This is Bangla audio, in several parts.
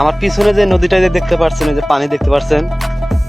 আমার পিছনে যে নদীটা যে দেখতে পাচ্ছেন যে পানি দেখতে পাচ্ছেন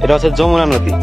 এটা হচ্ছে যমুনা নদী।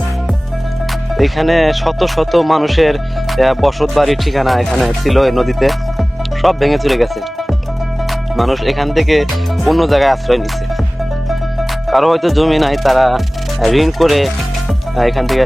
এখানে শত শত মানুষের বসত বাড়ির ঠিকানা এখানে ছিল এই নদীতে। সব ভেঙে চলে গেছে। মানুষ এখান থেকে অন্য জায়গায় আশ্রয় নিচ্ছে কারও হয়তো জমি নাই, তারা ঋণ করে এখান থেকে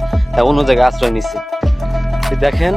অন্য জায়গায় আশ্রয় নিচ্ছে দেখেন,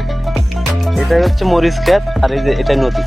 এটাই হচ্ছে মরিচ ক্ষেত, আর এই যে, এটাই নদী।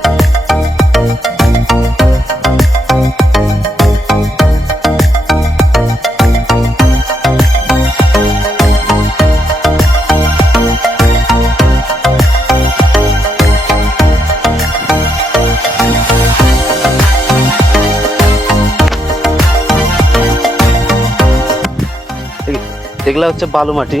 এগুলা হচ্ছে বালু মাটি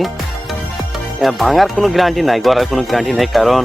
ভাঙার কোনো গ্যারান্টি নাই, গড়ার কোনো গ্যারান্টি নাই, কারণ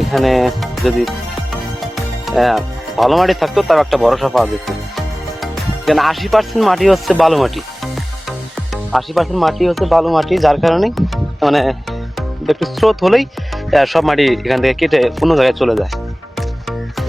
এখানে যদি ভালো মাটি থাকতো, তার একটা ভরসা পাওয়া যেত। কেন আশি পার্সেন্ট মাটি হচ্ছে বালু মাটি আশি পার্সেন্ট মাটি হচ্ছে বালু মাটি যার কারণে মানে একটু স্রোত হলেই সব মাটি এখান থেকে কেটে অন্য জায়গায় চলে যায়।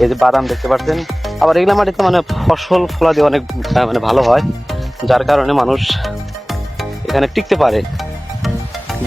এই যে বাদাম দেখতে পাচ্ছেন। আবার এগুলা মাটিতে মানে ফসল, ফলা দিয়ে অনেক মানে ভালো হয়। যার কারণে মানুষ এখানে টিকতে পারে।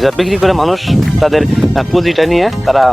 যা বিক্রি করে মানুষ, তাদের পুঁজিটা নিয়ে তারা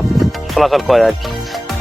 চলাচল করে আর কি।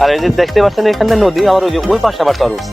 আর এই যে দেখতে পাচ্ছেন এখানে নদী, আবার ওই যে ওই পাশে আবার তরস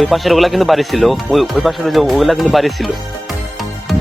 ওই পাশের ওগুলা কিন্তু বাড়ি ছিল। ওই ওই পাশের যে ওগুলা কিন্তু বাড়ি ছিল।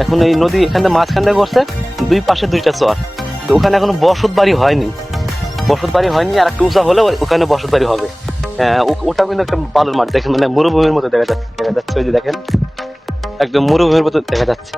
এখন এই নদী এখানে মাঝখান দিয়ে করছে দুই পাশে দুইটা চর। তো ওখানে এখনও বসত বাড়ি হয়নি। বসত বাড়ি হয়নি, আর একটু উঁচা হলে ওখানে বসত বাড়ি হবে। হ্যাঁ ওটাও কিন্তু একটা বালুর মাঠ। দেখেন মানে মরুভূমির মতো দেখা যাচ্ছে দেখা যাচ্ছে। ওই যে দেখেন, একদম মরুভূমির মতো দেখা যাচ্ছে।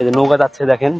এই যে নৌকা যাচ্ছে দেখেন।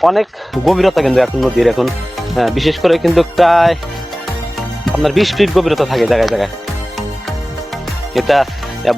অনেক গভীরতা কিন্তু এখন নদীর এখন। হ্যাঁ, বিশেষ করে কিন্তু প্রায় আপনার বিশ ফিট গভীরতা থাকে জায়গায় জায়গায়। এটা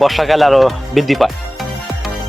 বর্ষাকালে আরও বৃদ্ধি পায়।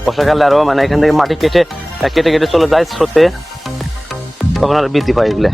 বর্ষাকালে আরও মানে এখান থেকে মাটি কেটে কেটে কেটে চলে যায় স্রোতে। তখন আর বৃদ্ধি পায় এগুলা।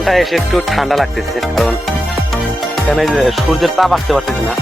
এখানটায় এসে একটু ঠান্ডা লাগতেছে, কারণ এখানে সূর্যের তাপ আসতে পারতেছে না।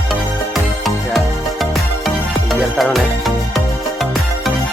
কারণে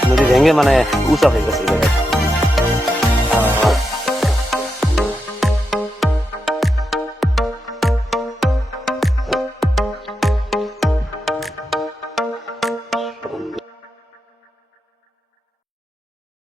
নদী ভেঙে মানে উঁচা হয়ে গেছে